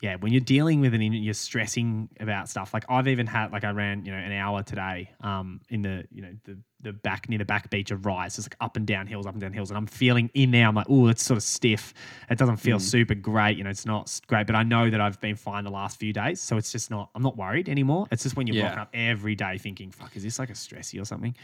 Yeah, when you're dealing with it and you're stressing about stuff, like I've even had, like I ran, you know, an hour today um, in the, you know, the the back near the back beach of Rye's. It's like up and down hills, up and down hills, and I'm feeling in there. I'm like, oh, it's sort of stiff. It doesn't feel super great. You know, it's not great, but I know that I've been fine the last few days, so it's just not. I'm not worried anymore. It's just when you're Yeah. walking up every day thinking, fuck, is this like a stressy or something?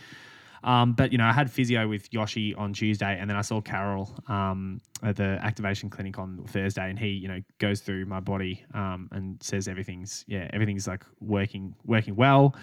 Um, but you know, I had physio with Yoshi on Tuesday, and then I saw Carol um, at the activation clinic on Thursday, and he, you know, goes through my body um, and says everything's yeah, everything's like working working well.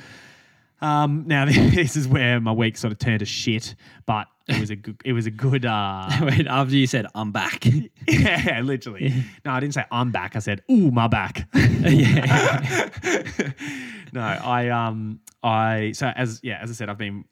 Um, now this is where my week sort of turned to shit, but it was a good. It was a good. Uh, Wait, after you said I'm back. yeah, literally. No, I didn't say I'm back. I said, "Ooh, my back." yeah. no, I um I so as yeah as I said I've been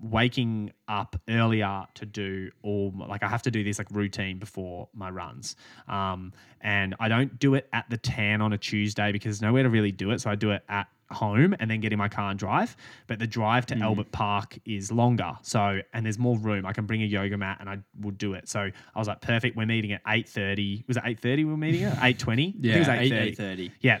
waking up earlier to do all like I have to do this like routine before my runs. Um and I don't do it at the tan on a Tuesday because there's nowhere to really do it. So I do it at home and then get in my car and drive. But the drive to Albert Park is longer. So and there's more room. I can bring a yoga mat and I will do it. So I was like, perfect. We're meeting at eight thirty. Was it eight thirty we were meeting at? Eight twenty? Yeah, it was 8:30. 8:30. Yeah,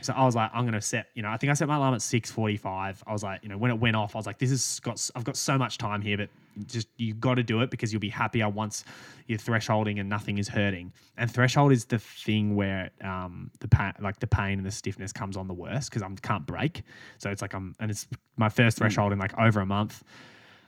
so I was like, I'm gonna set. You know, I think I set my alarm at six forty-five. I was like, you know, when it went off, I was like, this has got. I've got so much time here, but just you got to do it because you'll be happier once you're thresholding and nothing is hurting. And threshold is the thing where um the pain, like the pain and the stiffness comes on the worst because I can't break. So it's like I'm, and it's my first threshold in like over a month.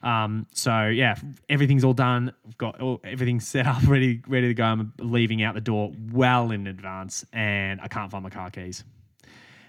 Um, so yeah, everything's all done. I've got all, everything set up, ready, ready to go. I'm leaving out the door well in advance, and I can't find my car keys.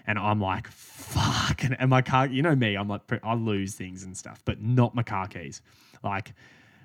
And I'm like, fuck. And, and my car, you know me, I'm like, I lose things and stuff, but not my car keys. Like,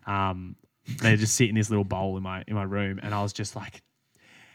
um, they just sit in this little bowl in my in my room, and I was just like,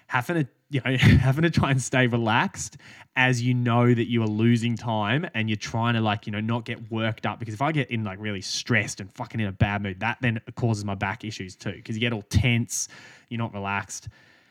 having to you know having to try and stay relaxed as you know that you are losing time and you're trying to like you know not get worked up. Because if I get in like really stressed and fucking in a bad mood that then causes my back issues too. Because you get all tense you're not relaxed.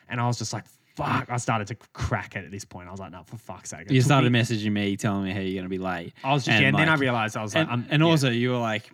And I was just like fuck I started to crack it at this point. I was like no for fuck's sake. It You started me- messaging me telling me how you're going to be late. I was just yeah and then I realized I was like and, I'm, and yeah. also you were like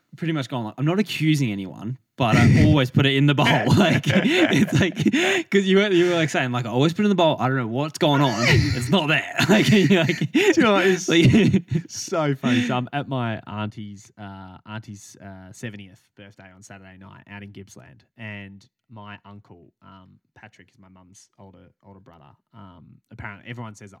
pretty much going like I'm not accusing anyone, but I always put it in the bowl. like it's like because you were you were like saying like I always put it in the bowl. I don't know what's going on. It's not there. like, like you know what, it's- like- so funny. So I'm at my auntie's uh, auntie's seventieth birthday on Saturday night out in Gippsland, and my uncle um, Patrick is my mum's older older brother. Um, apparently, everyone says that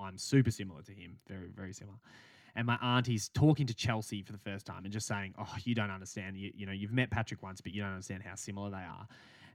I'm super similar to him, very very similar. And my auntie's talking to Chelsea for the first time and just saying, "Oh, you don't understand. You, you know, you've met Patrick once, but you don't understand how similar they are."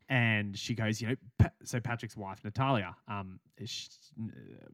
And she goes, you know, pa- so Patrick's wife, Natalia, um, sh uh,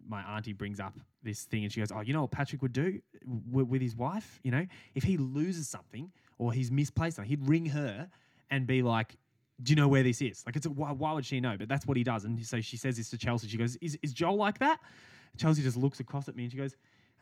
my auntie brings up this thing and she goes, oh, you know what Patrick would do w- with his wife? You know, if he loses something or he's misplaced something, he'd ring her and be like, do you know where this is? Like, it's a, why, why would she know? But that's what he does. And so she says this to Chelsea. She goes, is, is Joel like that? Chelsea just looks across at me and she goes,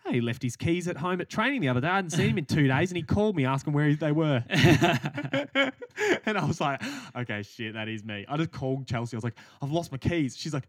oh, he left his keys at home at training the other day. I hadn't seen him in two days and he called me asking where they were. and I was like, okay, shit, that is me. I just called Chelsea. I was like, I've lost my keys. She's like,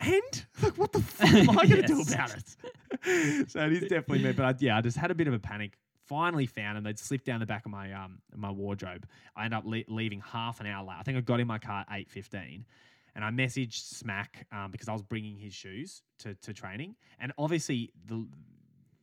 and like, what the fuck am I going to do about it? so it is definitely me. But I, yeah, I just had a bit of a panic. Finally found them. They'd slipped down the back of my um my wardrobe. I ended up le- leaving half an hour late. I think I got in my car at eight fifteen, and I messaged Smack um, because I was bringing his shoes to to training, and obviously the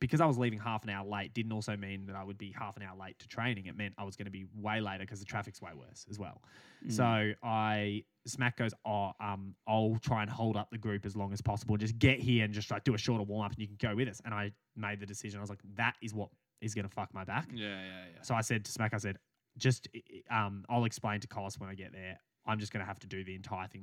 because I was leaving half an hour late didn't also mean that I would be half an hour late to training. It meant I was going to be way later because the traffic's way worse as well. So I Smack goes, oh, um, I'll try and hold up the group as long as possible. Just get here and just like do a shorter warm up, and you can go with us. And I made the decision. I was like, that is what is going to fuck my back. yeah, yeah, yeah. So I said to Smack, I said, just um, I'll explain to Collis when I get there. I'm just going to have to do the entire thing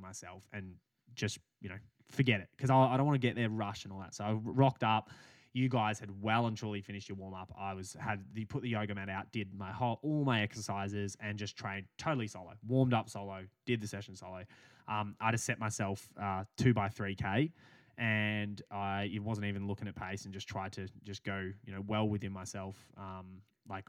myself and just you know forget it because I, I don't want to get there rush and all that. So I rocked up. You guys had well and truly finished your warm up. I was had the put the yoga mat out, did my whole all my exercises, and just trained totally solo. Warmed up solo, did the session solo. Um, I just set myself uh, two by three k, and I it wasn't even looking at pace and just tried to just go you know well within myself. Um, like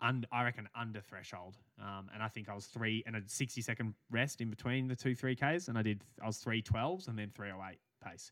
I reckon under threshold. Um, and I think I was three and a 60 second rest in between the two 3Ks. And I did, I was 312s and then 308 pace.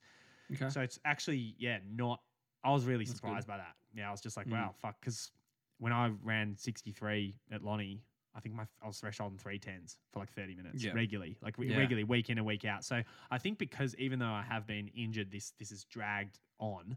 Okay. So it's actually, yeah, not, I was really That's surprised by that. Yeah, I was just like, Mm. wow, fuck. Because when I ran 63 at Lonnie, I think my I was threshold in three tens for like 30 minutes Yeah. regularly, like Yeah. regularly, week in and week out. So I think because even though I have been injured, this this is dragged on.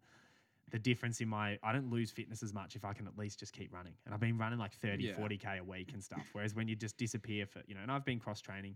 The difference in my I don't lose fitness as much if I can at least just keep running. And I've been running like 30, Yeah. 40k a week and stuff. Whereas when you just disappear for you know, and I've been cross training,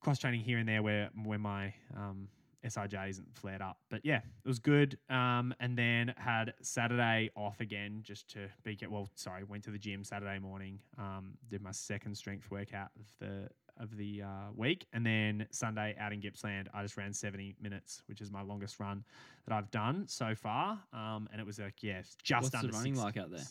cross training here and there where where my um, SIJ isn't flared up. But yeah, it was good. Um, and then had Saturday off again just to be get well. Sorry, went to the gym Saturday morning. Um, did my second strength workout of the of the uh, week, and then Sunday out in Gippsland, I just ran seventy minutes, which is my longest run that I've done so far. Um, and it was like yeah, just What's the under running six- like out there?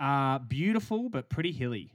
Uh, beautiful but pretty hilly.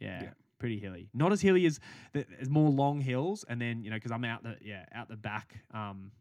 Yeah. Yeah. Pretty hilly. Not as hilly as the, there's more long hills, and then you know because I'm out the yeah out the back. Um,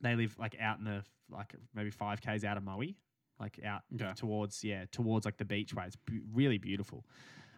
they live like out in the like maybe five k's out of Maui, like out Okay. towards yeah towards like the beach way. It's really beautiful,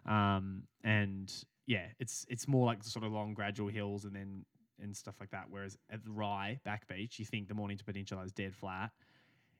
um, and yeah, it's it's more like sort of long gradual hills and then and stuff like that. Whereas at the Rye Back Beach, you think the Mornington Peninsula is dead flat.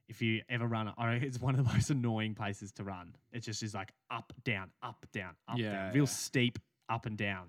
If you ever run, I it's one of the most annoying places to run. It just is like up, down, up, down, up, Yeah, down, real yeah. steep up and down.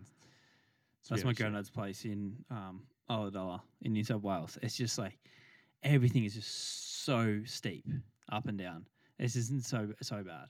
It's That's my granddad's place in um, Ulladulla in New South Wales. It's just like everything is just so steep up and down. This isn't so so bad.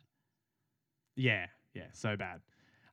Yeah, yeah, so bad.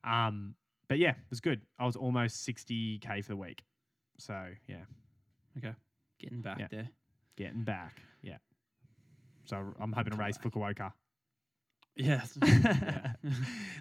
Um, but yeah, it was good. I was almost 60k for the week. So yeah, Okay, getting back Yeah. there. getting back. So I'm hoping to race Fukuoka Yeah, yeah.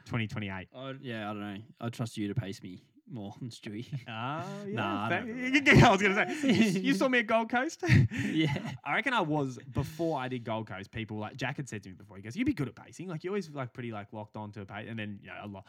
2028. I, yeah, I don't know. I trust you to pace me more than Stewie. Oh, yeah. Nah, I I was going to say, you, you saw me at Gold Coast? yeah, I reckon I was before I did Gold Coast. People like Jack had said to me before. He goes, "You'd be good at pacing. Like you're always like pretty like locked on to a pace." And then you know, I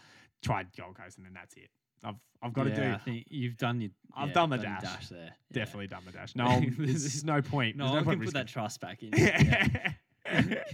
tried Gold Coast, and then that's it. I've I've got to yeah, I think you've done your. I've yeah, done the your dash. there. Yeah. Definitely done the dash. No, there's no point. No, no I can put that trust back in. Yeah.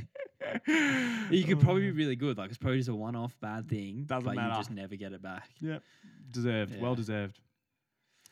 You could probably be oh. really good. Like it's probably just a one-off bad thing, Doesn't but matter. you just never get it back. Yep. Deserved. Well deserved.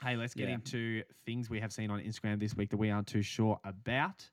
Hey, let's get Yeah. into things we have seen on Instagram this week that we aren't too sure about.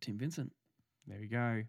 Tim Vincent. There we go.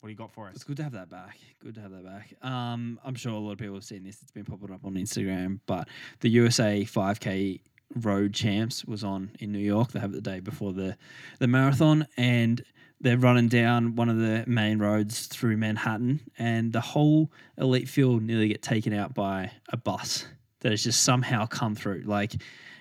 What do you got for us? It's good to have that back. Good to have that back. Um, I'm sure a lot of people have seen this. It's been popping up on Instagram, but the USA 5K Road Champs was on in New York. They have it the day before the the marathon, and they're running down one of the main roads through Manhattan, and the whole elite field nearly get taken out by a bus that has just somehow come through. Like,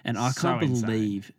and I So can't insane. believe,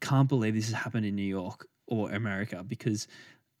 can't believe this has happened in New York or America because,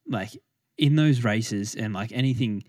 like, in those races and like anything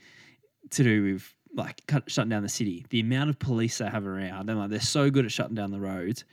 to do with like cut, shutting down the city, the amount of police they have around, and like they're so good at shutting down the roads.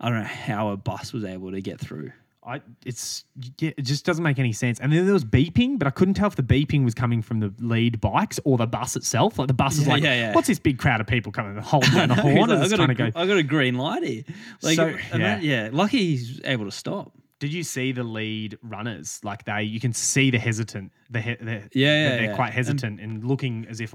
I don't know how a bus was able to get through. I it's yeah, it just doesn't make any sense. And then there was beeping, but I couldn't tell if the beeping was coming from the lead bikes or the bus itself. Like the bus is Yeah, like, yeah, what's this big crowd of people coming holding down the horn like, I got, trying a, to go? I got a green light here. Like, So, yeah. yeah, lucky he's able to stop. Did you see the lead runners? Like they, you can see the hesitant. The, he, the Yeah, they're, yeah, yeah. quite hesitant and, looking as if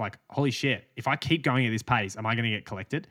like, holy shit! If I keep going at this pace, am I going to get collected?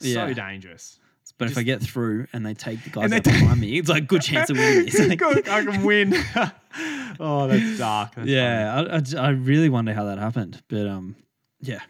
So dangerous. But if I get through and they take the guys And out behind me, it's like good chance of winning this. Like, Good, I can win. oh, that's dark. That's yeah, I really wonder how that happened. But um, yeah,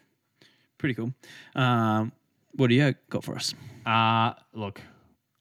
pretty cool. Um, what do you got for us? Uh look,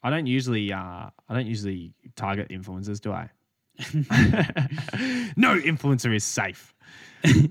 I don't usually, uh, I don't usually target influencers, do I? no influencer is safe.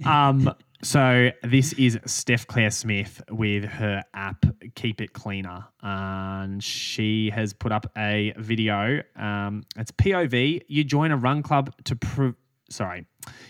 um, so this is Steph Claire Smith with her app Keep It Cleaner, and she has put up a video. Um, it's POV. You join a run club to prove. Sorry,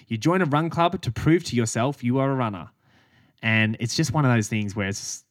you join a run club to prove to yourself you are a runner, and it's just one of those things where it's.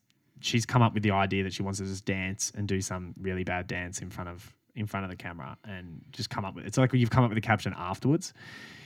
She's come up with the idea that she wants to just dance and do some really bad dance in front of in front of the camera and just come up with it's like you've come up with a caption afterwards.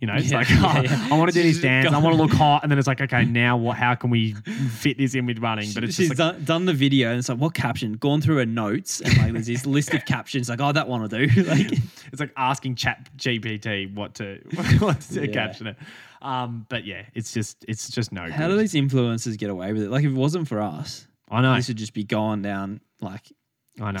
You know, it's Yeah, like oh, yeah. I want to do this She's dance. I want to look hot, and then it's like, okay, now what? How can we fit this in with running? But it's She's just like, done, done the video and it's like, what caption? Gone through her notes and like there's this list of captions. Like, oh, that one will do. like, it's like asking Chat GPT what to what to Yeah. caption it. Um, but yeah, it's just it's just no. how good. do these influencers get away with it? Like, if it wasn't for us, I know. this would just be going down like I know.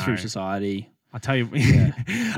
through society. I tell you,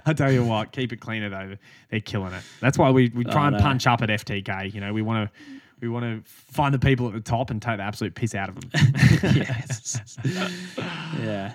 I tell you what. Keep it cleaner though. They're killing it. That's why we, we try I and know. punch up at FTK. You know, we want to we want to find the people at the top and take the absolute piss out of them. yes. yeah.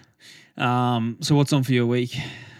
Um, so what's on for your week?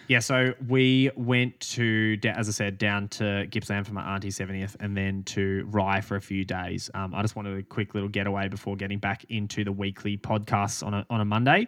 Yeah, so we went to, as I said, down to Gippsland for my auntie's 70th and then to Rye for a few days. Um, I just wanted a quick little getaway before getting back into the weekly podcasts on a, on a Monday.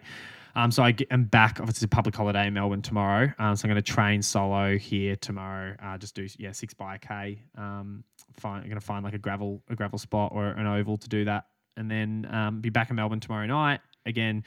Um, so I am back. Obviously, it's a public holiday in Melbourne tomorrow. Um, so I'm going to train solo here tomorrow. Uh, just do yeah six by a k. Um, find, I'm going to find like a gravel a gravel spot or an oval to do that, and then um, be back in Melbourne tomorrow night again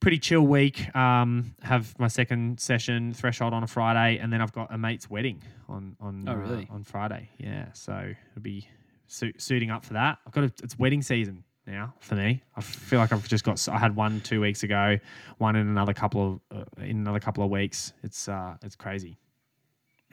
pretty chill week. Um, have my second session threshold on a Friday, and then I've got a mate's wedding on on Oh, uh, on Friday. Yeah, so it'll be su- suiting up for that. I've got a, it's wedding season. Now for me. I feel like I've just got. I had one two weeks ago, one in another couple of uh, in another couple of weeks. It's uh, it's crazy.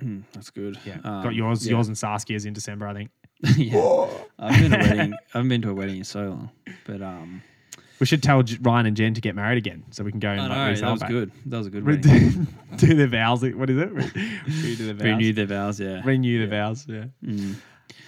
Mm, that's good. Yeah, Um, got yours, yeah. yours and Saskia's in December, I think. yeah. I've been to a wedding. I haven't been to a wedding in so long, but um, We should tell Ryan and Jen to get married again, so we can go and I like, know that was re-celebrate. good. That was a good wedding. do their vows. What is it? Renew Redo the vows. Renew their vows. Yeah. Renew the vows. Yeah. Mm.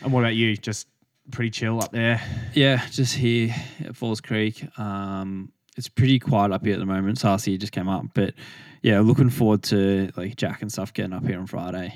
And what about you? Just pretty chill up there. Yeah, just here at Falls Creek. Um, it's pretty quiet up here at the moment. Sarcy just came up, but yeah, looking forward to like Jack and stuff getting up here on Friday.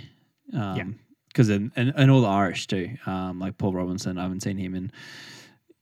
Um, Yeah. because and, and all the Irish too. Um, like Paul Robinson, I haven't seen him in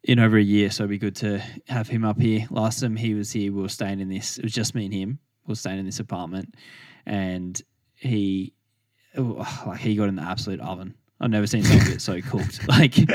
in over a year, so it'd be good to have him up here. Last time he was here, we were staying in this. It was just me and him. We were staying in this apartment, and he oh, like he got in the absolute oven. I've never seen someone get so cooked. Like he,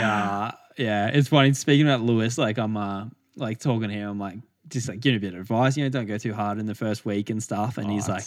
uh, yeah, it's funny. Speaking about Lewis, like I'm uh, like talking to him, I'm like just like giving a bit of advice. You know, don't go too hard in the first week and stuff. And he's Oh, like,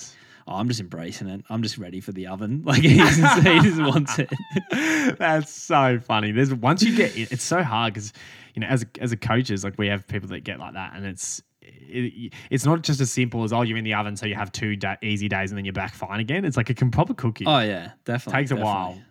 oh, I'm just embracing it. I'm just ready for the oven. Like he just, he just wants it. That's so funny. There's once you get it, it's so hard because you know as a, as a coaches like we have people that get like that and it's it, it's not just as simple as oh you're in the oven so you have two da- easy days and then you're back fine again. It's like it can proper cook you. Oh yeah, definitely. Takes a definitely. while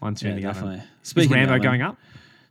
once you're Yeah, in the definitely. oven. Speaking of Rambo oven- going up?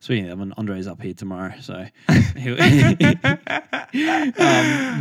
Speaking of, oven, Andre's up here tomorrow, so um,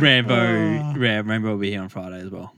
Rambo, Ram, Rambo will be here on Friday as well.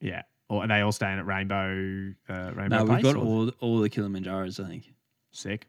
Yeah. Or are they all staying at Rainbow? Uh, Rainbow No, we've got or- all all the Kilimanjaros, I think. Sick.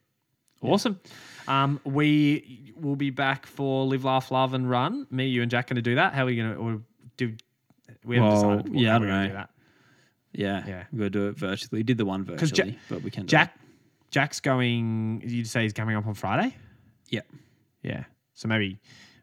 Awesome. Um, we will be back for Live, Laugh, Love, and Run. Me, you, and Jack going to do that. How are we going to do? We haven't Well, decided. yeah, I don't know. do that. Yeah, Yeah. we're gonna do it virtually. Did the one 'Cause Ja- virtually, but we can. do Jack, it. Jack's going. You say he's coming up on Friday. Yeah. Yeah. So maybe,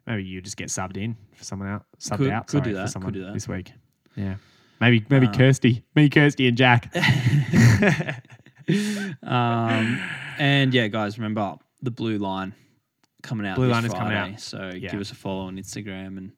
maybe you just get subbed in for someone else. Subbed Could- out. could sorry, do that, For could someone do that. this week. Yeah. Maybe maybe Um, Kirsty, me, Kirsty, and Jack. Um, and yeah, guys, remember the blue line coming out. Blue this Line is coming out. So Yeah. give us a follow on Instagram and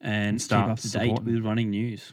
and start keep up to date with running news.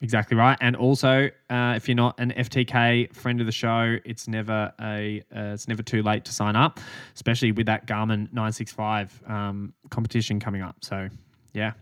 Exactly right. And also, uh, if you're not an FTK friend of the show, it's never a uh, it's never too late to sign up, especially with that Garmin 965 um, competition coming up. So, yeah,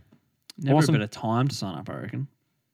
Never Awesome. a better time to sign up, I reckon.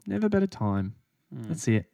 never better time. That's it.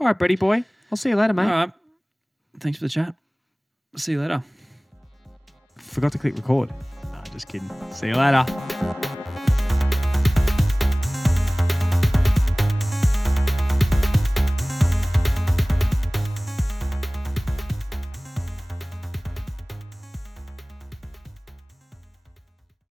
All right, Brady boy. I'll see you later, mate. All right. Thanks for the chat. See you later. Forgot to click record. Nah, just kidding. See you later.